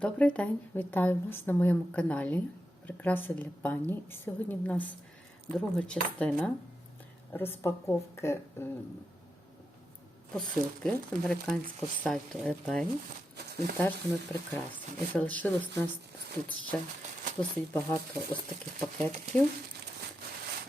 Добрий день, вітаю вас на моєму каналі Прикраси для пані. І сьогодні в нас друга частина розпаковки е, посилки з американського сайту eBay з вінтажними прикрасами. І залишилось у нас тут ще досить багато ось таких пакетиків.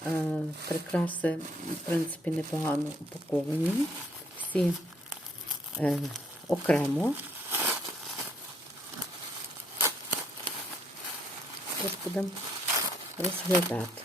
Е, Прикраси, в принципі, непогано упаковані. Всі е, окремо. Тож будемо розглядати.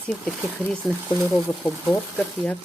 Всі в таких різних кольорових обгортках, як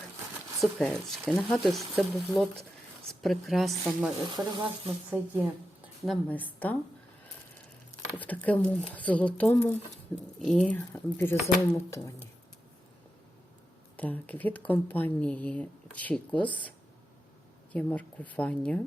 цукерочки. Нагадую, що це був лот з прикрасами. Переважно це є намиста в такому золотому і бірюзовому тоні. Так, від компанії Chicos є маркування.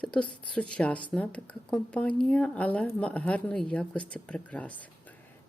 Це досить сучасна така компанія, але гарної якості прикрас.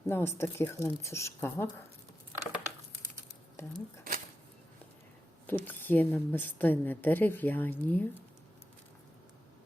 На ось таких ланцюжках. Так. Тут є намистини дерев'яні,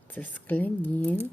це скляні.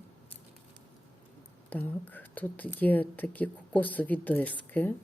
Так, тут є такі кокосові диски,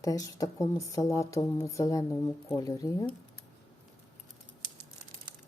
теж в такому салатовому зеленому кольорі.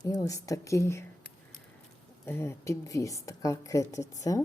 І ось такий е, підвіз, така китиця,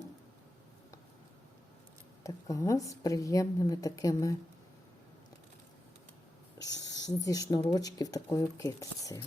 така з приємними такими зі шнурочків такою китицею.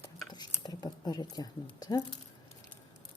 Так, трошки треба перетягнути,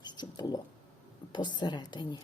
щоб було посередині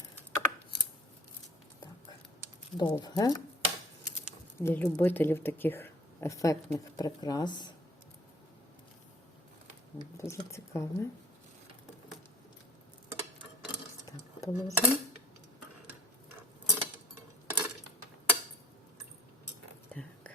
довге для любителів таких ефектних прикрас. Дуже цікаве. Ось так положимо. Так.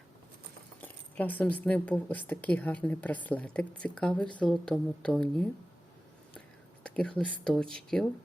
Разом з ним був ось такий гарний браслетик, цікавий в золотому тоні. Таких листочків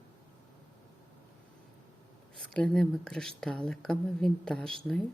скляними кришталиками, вінтажний,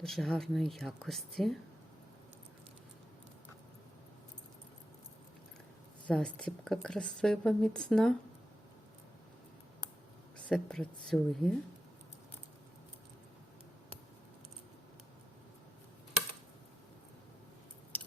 дуже гарної якості. Застібка красива, міцна. Все працює.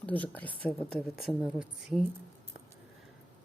Дуже красиво дивиться на руці.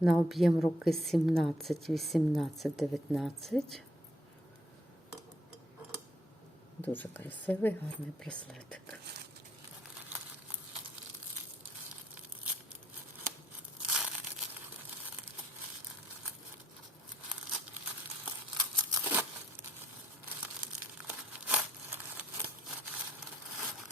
На об'єм руки 17, 18, 19. Дуже красивий, гарний браслетик.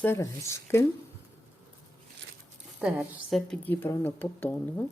Сережки. Теж все підібрано по тону.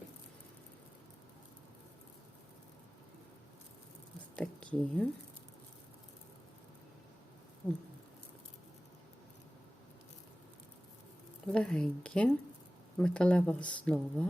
Такі. Легенькі, металева основа,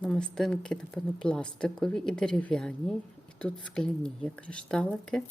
намистинки, напевно, пластикові і дерев'яні, і тут скляні є кришталики,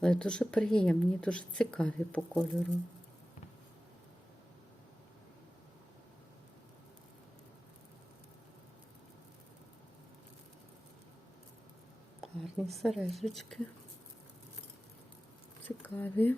але дуже приємні, дуже цікаві по кольору. Гарні сережечки. Цікаві.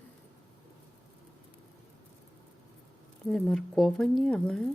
Не марковані, але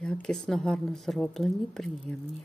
якісно гарно зроблені, приємні.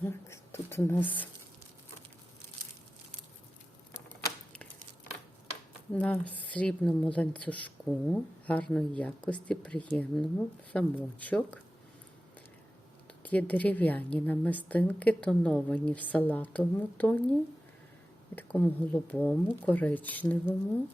Так, тут у нас на срібному ланцюжку гарної якості, приємному замочок. Тут є дерев'яні намистинки, тоновані в салатовому тоні, і такому голубому, коричневому.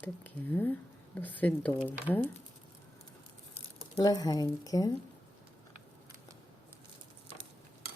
Таке досить довге, легеньке.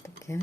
таке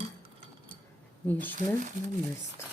ніжне намисто.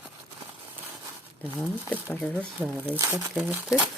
Так, тепер рожевий пакетик.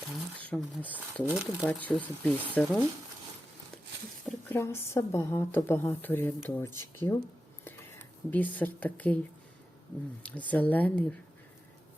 Так, що в нас тут? Бачу з бісеру. Ось прикраса, багато-багато рядочків. Бісер такий зелений,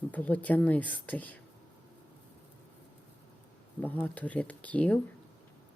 болотянистий. Багато рядків.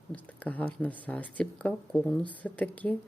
Ось така гарна застібка, конуси такі,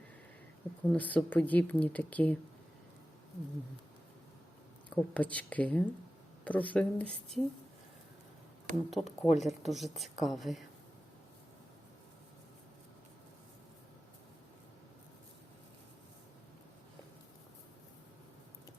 конусоподібні такі м, ковпачки пружинисті. Ну, тут колір дуже цікавий.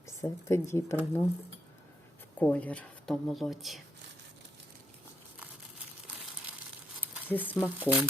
Все підібрано в колір в тому лоті. Зі смаком.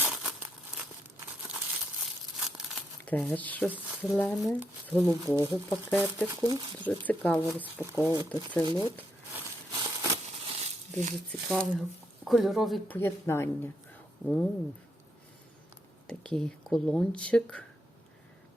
Теж щось зелене, з голубого пакетику. Дуже цікаво розпаковувати цей лот. Дуже цікаві кольорові поєднання. О, такий колончик,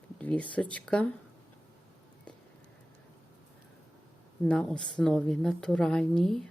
підвісочка на основі натуральній.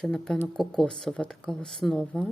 Це, напевно, кокосова така основа.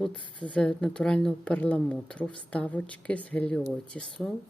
Тут з натурального перламутру вставочки з геліотісу,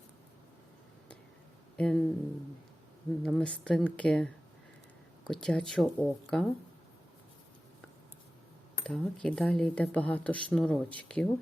Е, намистинки котячого ока. Так, і далі йде багато шнурочків.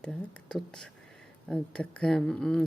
Так, тут е, таке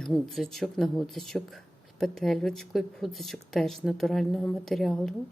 гудзичок, на гудзичок з петелючкою, гудзичок теж натурального матеріалу,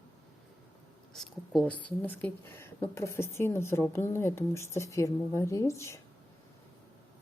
з кокосу, наскільки ну, професійно зроблено. Я думаю, що це фірмова річ.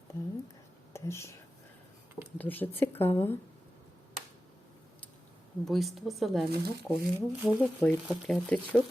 Так, теж дуже цікаво. Буйство зеленого кольору, голубий пакетичок.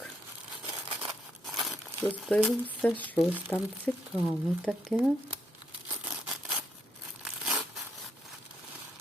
Роздивимося, щось там цікаве таке.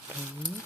Так.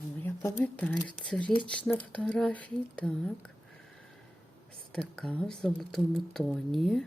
О, я пам'ятаю цю річ на фотографії. Так. Ось така в золотому тоні.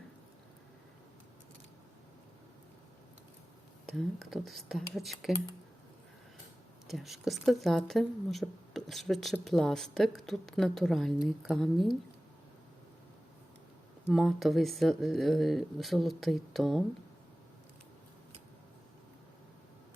Так, тут вставочки. Тяжко сказати, може швидше пластик. Тут натуральний камінь, матовий е, золотий тон,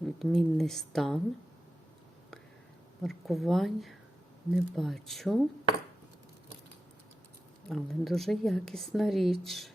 відмінний стан. Маркувань не бачу, але дуже якісна річ.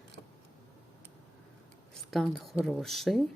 Стан хороший.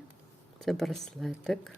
Це браслетик.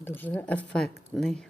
Дуже ефектний.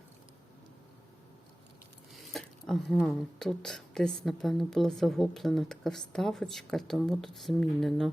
Ага, тут десь, напевно, була загублена така вставочка, тому тут змінено.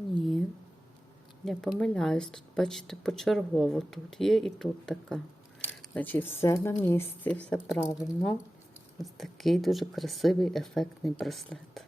Ні, я помиляюсь. Тут, бачите, почергово тут є і тут така. Значить, все на місці, все правильно. Ось такий дуже красивий ефектний браслет.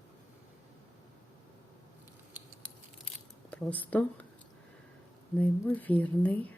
Просто неймовірний.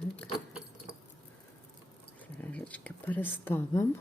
Так. Сережечки переставимо.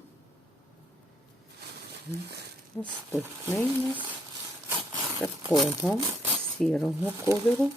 Наступний у нас такого сірого кольору.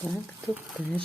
Так, тут теж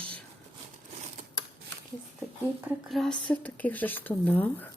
якісь такі прикраси в таких же штанах.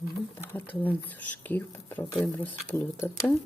Багато ланцюжків. Попробуємо розплутати.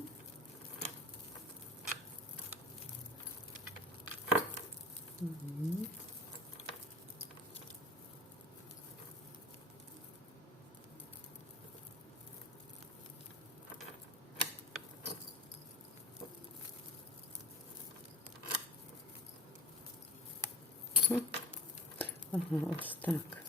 Ага, ось так.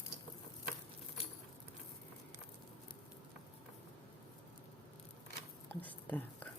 Ось так.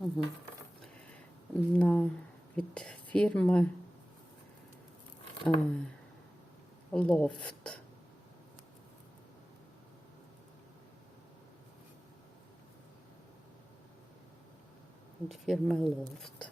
Угу. На, від фірми е, від фірми Loft.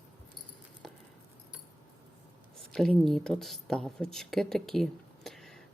Скляні тут вставочки, такі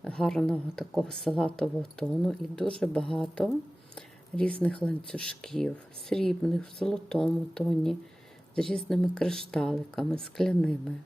гарного такого салатового тону і дуже багато різних ланцюжків, срібних, в золотому тоні, з різними кришталиками, скляними,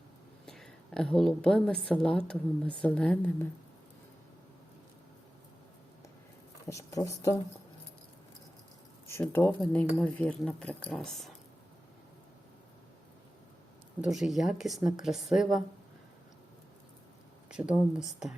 голубими, салатовими, зеленими. Це ж просто чудова, неймовірна прикраса. Дуже якісна, красива, в чудовому стані.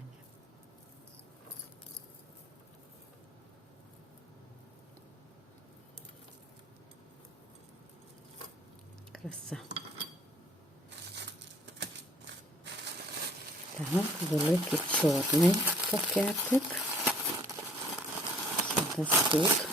Краса. Так, великий чорний пакетик. Десь тут?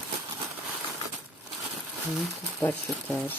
Тут бачу теж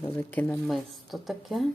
велике намисто таке.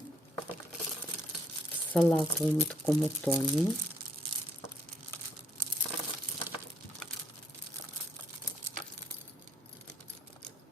В салатовому такому тоні.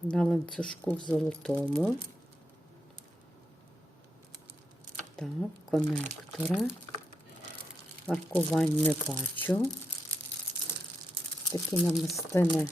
На ланцюжку в золотому. Так, конектора. Маркувань не бачу. Такі намистини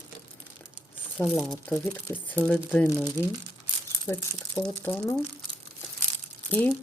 салатові, такі селединові, швидше такого тону. І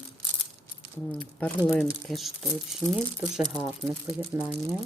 перлинки штучні, дуже гарне поєднання.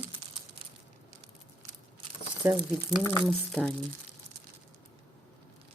Все в відмінному стані.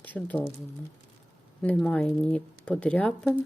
Чудовому. Немає ні подряпин,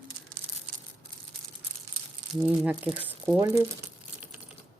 ніяких сколів.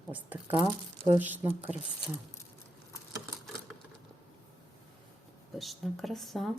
Ось така пишна краса. Пишна краса.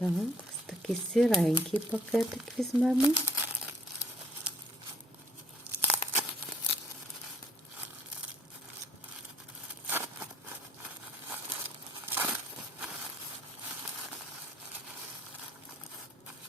Так, ось такий сіренький пакетик візьмемо.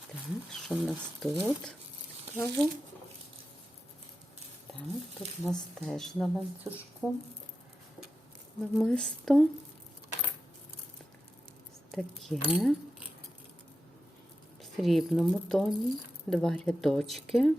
Так, що в нас тут? Цікаво. Так, тут у нас теж на ланцюжку намисто. Ось таке. Срібному тоні, два рядочки,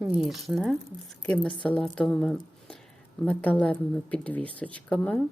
ніжне, з такими салатовими металевими підвісочками,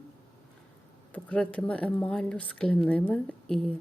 покритими емаллю, скляними і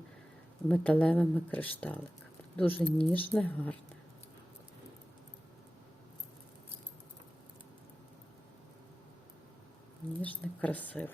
металевими кришталиками. Дуже ніжне, гарне. Ніжне, красиве.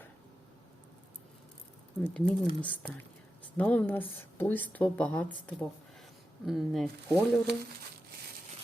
В відмінному стані. Знову в нас буйство, багатство м, кольору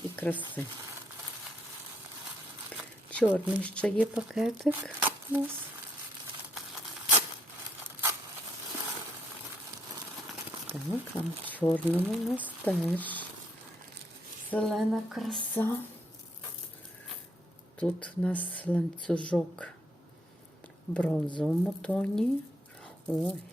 і краси. Чорний ще є пакетик у нас. Так, а в чорному у нас теж зелена краса. Тут у нас ланцюжок в бронзовому тоні. Ой.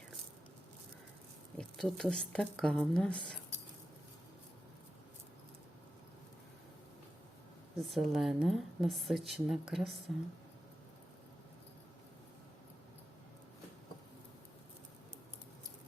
І тут ось така у нас зелена насичена краса.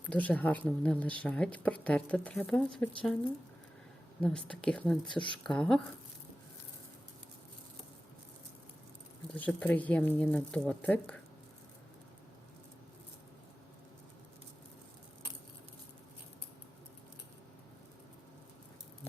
Дуже гарно вони лежать. Протерти треба, звичайно, на ось таких ланцюжках. Дуже приємні на дотик.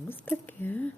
Ось таке.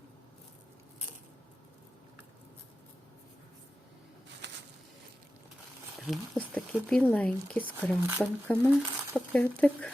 Так, ось такі біленькі з крапинками пакетик.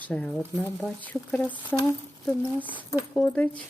Ще одна бачу краса до нас виходить.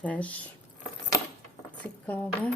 Теж цікаве,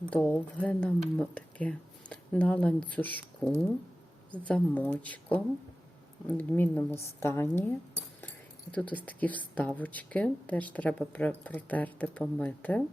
довге нам таке на ланцюжку замочком в відмінному стані. І тут ось такі вставочки, теж треба протерти, помити.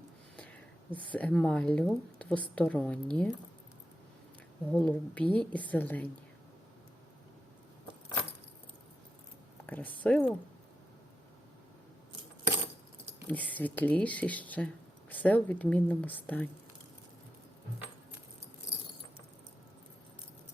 З емаллю двосторонні, голубі і зелені. Красиво. І світліші ще. Все у відмінному стані.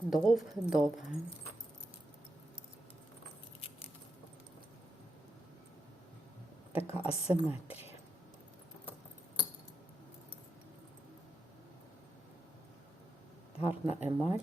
Довге-довге. Така асиметрія. Гарна емаль.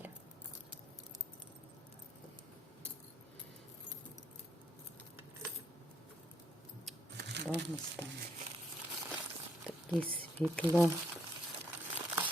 Довго стане. Такий світло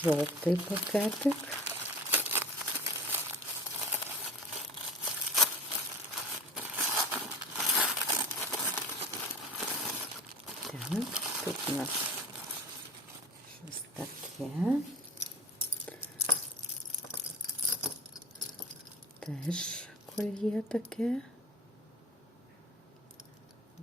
жовтий пакетик. Так, тут у нас щось таке. Теж кольє таке.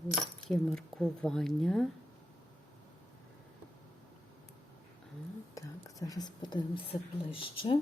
Ось Є маркування. Так, зараз подивимося ближче.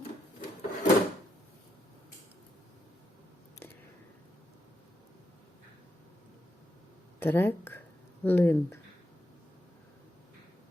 Трек Лин.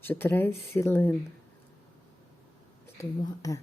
Чи Трейсі. З двома Н.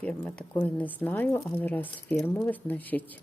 Фірми такої не знаю, але раз фірмове, значить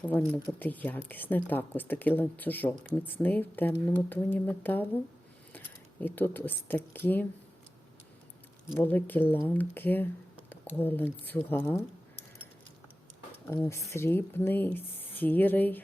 повинно бути якісне. Так, ось такий ланцюжок міцний в темному тоні металу. І тут ось такі великі ланки такого ланцюга. Е, Срібний, сірий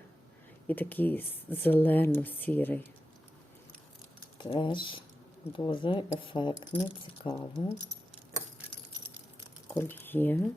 і такий зелено-сірий. Теж дуже ефектне, цікаве. Кольє.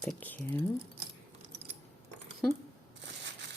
Таке.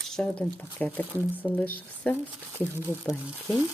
Ще один пакетик нас залишився. Такий голубенький.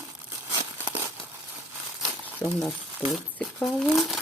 Що в нас тут цікаво?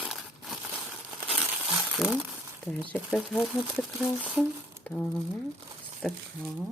Теж якась гарна прикраса. Так, ось така.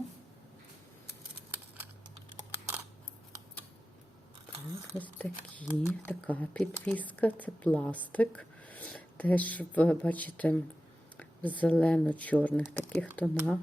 Так, ось такі. Така підвіска. Це пластик. Теж, ви бачите, в зелено-чорних таких тонах.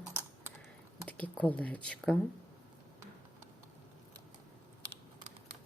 Такі колечка.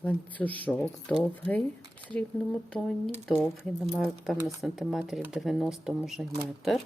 Ланцюжок довгий срібному тоні. Довгий, немає, певно, сантиметрів 90, може й метр.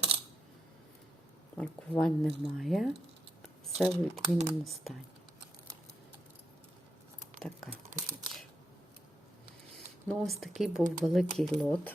Маркувань немає. Все в відмінному стані. Така річ. Ну, ось такий був великий лот.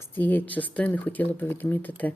З цієї частини хотіла би відмітити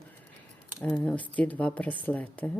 е, ось ці два браслети.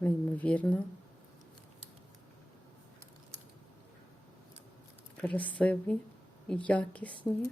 Неймовірно. Красиві якісні.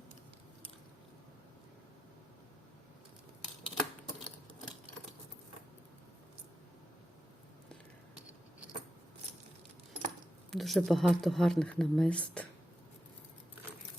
Дуже багато гарних намист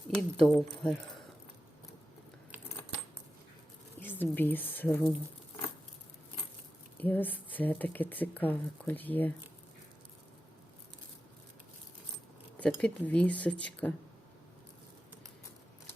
і довгих, і з бісеру. І ось це таке цікаве кольє. Це підвісочка.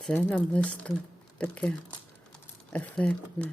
Це намисто таке ефектне.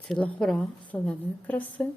Ціла гора зеленої краси.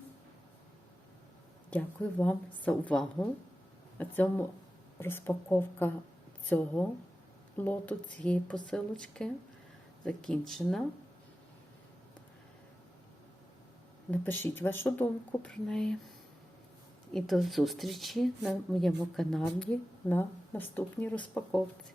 Дякую вам за увагу. На цьому розпаковка цього лоту, цієї посилочки закінчена. Напишіть вашу думку про неї. І до зустрічі на моєму каналі на наступній розпаковці.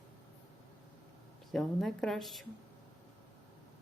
Всього найкращого!